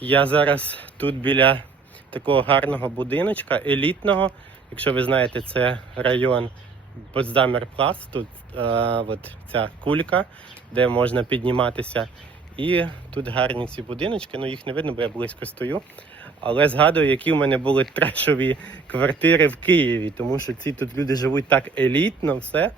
Я зараз тут біля такого гарного будиночка, елітного. Якщо ви знаєте, це район Потсдамерплац, тут е, от ця кулька, де можна підніматися. І тут гарні ці будиночки, ну їх не видно, бо я близько стою. Але згадую, які в мене були трешові квартири в Києві, тому що ці тут люди живуть так елітно, все.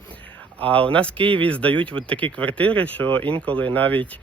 А у нас в Києві здають от такі квартири, що інколи навіть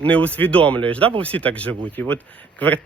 не усвідомлюєш, да? бо всі так живуть. І от квар...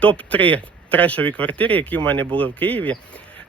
топ-3 трешові квартири, які в мене були в Києві,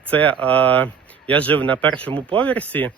це е, я жив на першому поверсі,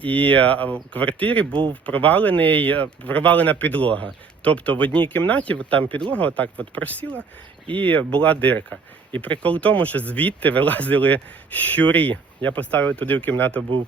і е, в квартирі був провалений, е, провалена підлога. Тобто в одній кімнаті там підлога отак от просіла і була дирка. І прикол в тому, що звідти вилазили щурі. Я поставив туди в кімнату був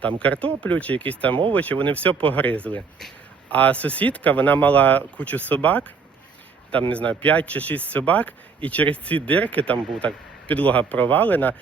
там картоплю чи якісь там овочі, вони все погризли. А сусідка вона мала кучу собак, там не знаю, 5 чи 6 собак, і через ці дирки там був так підлога провалена.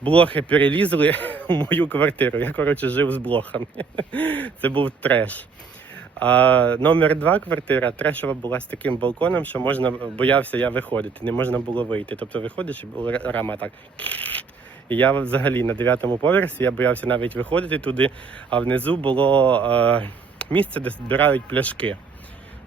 Блохи перелізли у мою квартиру. Я коротше жив з блохами. Це був треш. А номер два квартира трешова була з таким балконом, що можна боявся я виходити, не можна було вийти. Тобто виходиш і рама так. І я взагалі на дев'ятому поверсі я боявся навіть виходити туди, а внизу було е, місце, де збирають пляшки.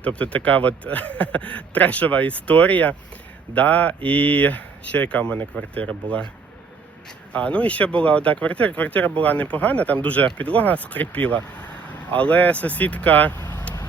Тобто така от трешова історія. Да? І ще яка в мене квартира була. А, ну і ще була одна квартира. Квартира була непогана, там дуже підлога скрипіла. Але сусідка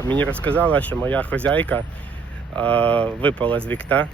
мені розказала, що моя хозяйка е, випала з вікна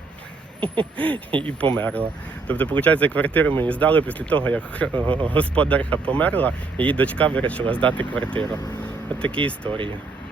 і померла. Тобто, виходить, квартиру мені здали після того, як господарка померла, її дочка вирішила здати квартиру. От такі історії.